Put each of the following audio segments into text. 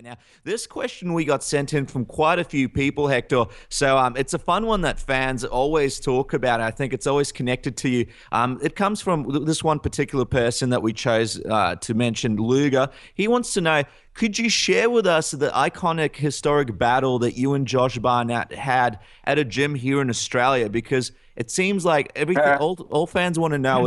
Now, this question we got sent in from quite a few people, Hector. So um, it's a fun one that fans always talk about. I think it's always connected to you. Um, it comes from this one particular person that we chose uh, to mention, Luger. He wants to know could you share with us the iconic historic battle that you and Josh Barnett had at a gym here in Australia? Because it seems like everything uh, all, all fans want to know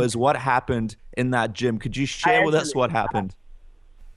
is what happened in that gym. Could you share with us what happened?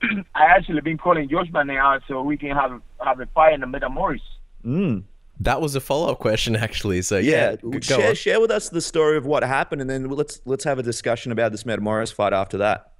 I actually been calling Josh Barnett out so we can have have a fight in the Metamoris. Mm. That was a follow up question, actually. So yeah, yeah share, share with us the story of what happened, and then let's let's have a discussion about this Metamoris fight after that.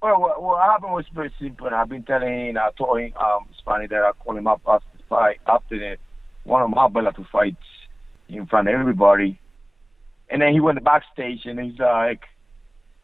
Well, what, what, happened was pretty simple. I've been telling, I told him, um, it's funny that I called him up after the fight, after the, one of my Bellator fights in front of everybody. And then he went backstage and he's like,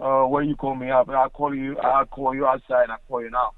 uh, where you call me up? And I'll call you, I'll call you outside and I'll call you now.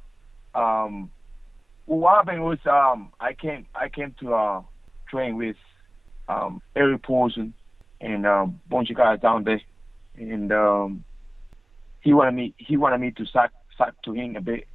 Um, what happened was, um, I came, I came to, uh, train with, um, Erik Paulson and, um, a bunch of guys down there. And, um, he wanted me he wanted me to sack sack to him a bit,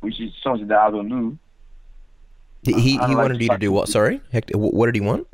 which is something that I don't do. He he, he wanted you to do what? Sorry, Hector, what did he want?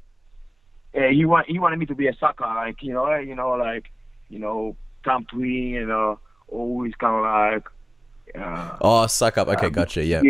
Yeah, he want he wanted me to be a sucker, like you know, you know, like you know, him, you know, always kind of like. Uh, oh, suck up. Okay, uh, gotcha. Yeah.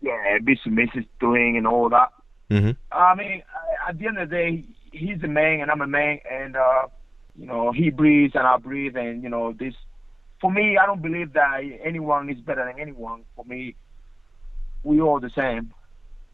Yeah, be submissive to him and all that. Mm-hmm. I mean, at the end of the day, he's a man and I'm a man, and uh, you know, he breathes and I breathe, and you know, this. For me, I don't believe that anyone is better than anyone. For me, we all the same.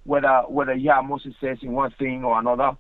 Whether whether you have more success in one thing or another,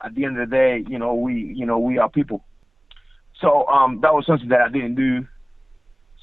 at the end of the day, you know, we you know we are people. So um, that was something that I didn't do.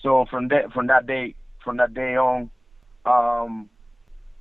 So from that from that day from that day on, um,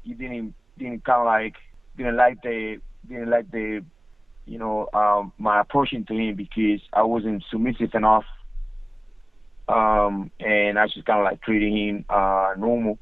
he didn't didn't kind of like didn't like the didn't like the you know, um, my approaching to him because I wasn't submissive enough. Um, and I was just kind of like treating him uh, normal.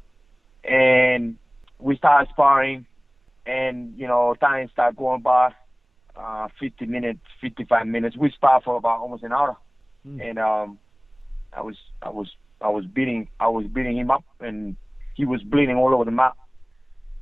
And we started sparring, and you know, time started going by. Uh, 50 minutes, 55 minutes. We sparred for about almost an hour, mm. and um, I was, I was, I was beating, I was beating him up, and he was bleeding all over the map.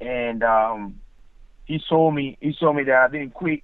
And um, he saw me, he saw me that I didn't quit,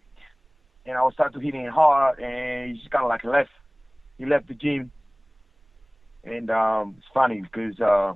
and I was starting to hit him hard, and he just kind of like left. He left the gym, and um, it's funny because uh,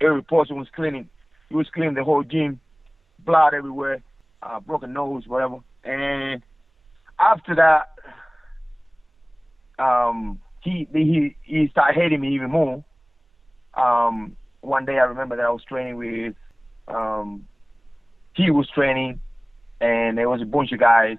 Erik Paulson was cleaning. He was cleaning the whole gym, blood everywhere, uh, broken nose, whatever. And after that, um, he he he started hating me even more. Um, one day I remember that I was training with, um, he was training, and there was a bunch of guys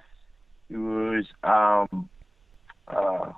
it was um, uh,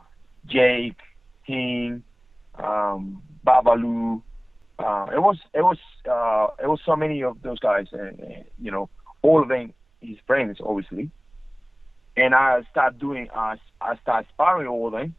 Jake, King, um, Babalu. Uh, it was it was uh, it was so many of those guys, and, and you know, all of them his friends, obviously. And I started doing uh, I started sparring all of them,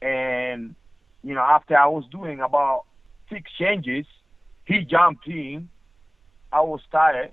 and you know, after I was doing about six changes, he jumped in. I was tired,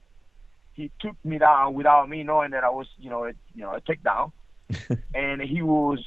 he took me down without me knowing that I was, you know, a, you know, a takedown, and he was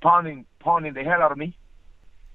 pounding, pounding the hell out of me.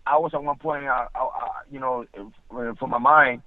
I was at one point, I, I, I, you know, for my mind,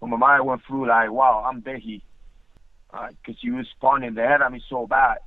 when my mind went through like, wow, I'm dead here, because uh, he was pounding the head of me so bad.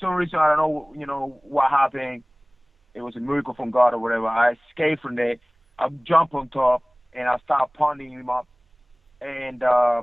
Some reason I don't know, you know, what happened. It was a miracle from God or whatever. I escaped from there. I jumped on top and I start pounding him up, and. uh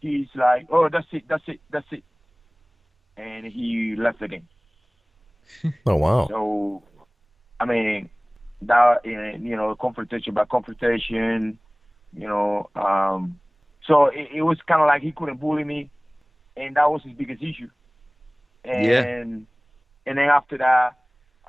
he's like, "Oh, that's it, that's it, that's it," and he left the game. oh wow! So, I mean, that you know, confrontation by confrontation, you know, um, so it, it was kind of like he couldn't bully me, and that was his biggest issue. And yeah. and then after that,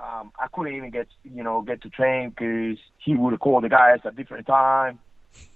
um, I couldn't even get you know get to train because he would call the guys at different time.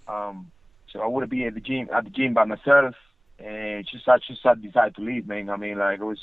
Um, so I wouldn't be at the gym at the gym by myself, and just I just I decided to leave, man. I mean, like it was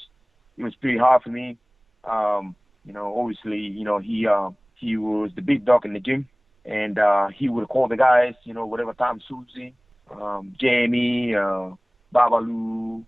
it was pretty hard for me. Um, you know, obviously, you know he uh, he was the big dog in the gym, and uh, he would call the guys, you know, whatever time suits him. Um, Jamie, uh, Babalu,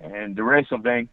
and the rest of them.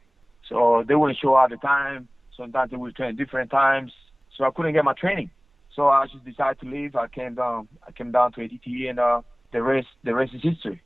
So they wouldn't show up at the time. Sometimes they would train different times. So I couldn't get my training. So I just decided to leave. I came down. I came down to ATT and uh, the rest the rest is history.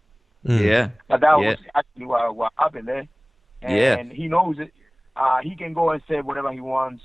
Mm. Yeah. But that Yeah. was actually what, what happened there. Yeah. And he knows it. Uh, he can go and say whatever he wants.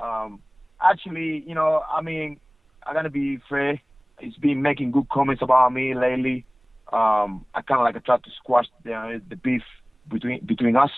Um, actually, you know, I mean, I gotta be fair. He's been making good comments about me lately. Um, I kind of like tried to squash the the beef between between us.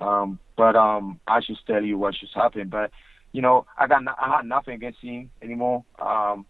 Um, but um, I should tell you what just happened. But you know, I got no, I had nothing against him anymore. Um,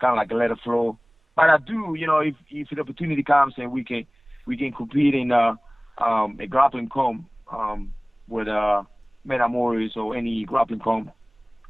kind of like let it flow. But I do, you know, if if the opportunity comes and we can we can compete in uh, um, a grappling comp um, with uh, Metamoris or any grappling comp,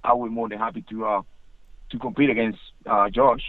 I would more than happy to uh, to compete against uh, Josh.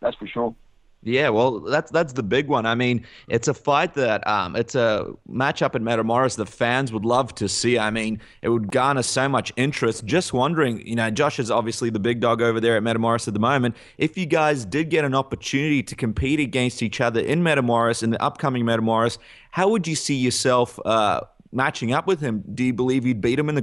That's for sure. Yeah, well, that's that's the big one. I mean, it's a fight that um, it's a matchup in Metamoris the fans would love to see. I mean, it would garner so much interest. Just wondering, you know, Josh is obviously the big dog over there at Metamoris at the moment. If you guys did get an opportunity to compete against each other in Metamoris in the upcoming Metamoris, how would you see yourself uh, matching up with him? Do you believe you'd beat him in the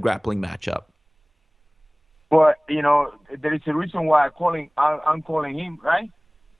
grappling matchup? But you know, there is a reason why I'm calling I'm calling him, right?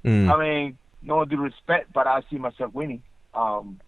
Mm. I mean, no disrespect, but I see myself winning. Um,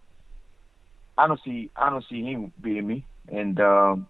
I don't see I don't see him beating me, and um,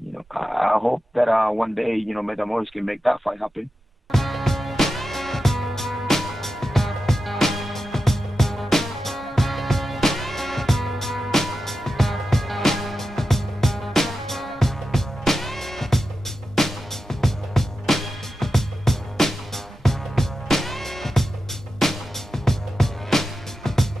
you know, I, I hope that uh, one day you know Metamoris can make that fight happen.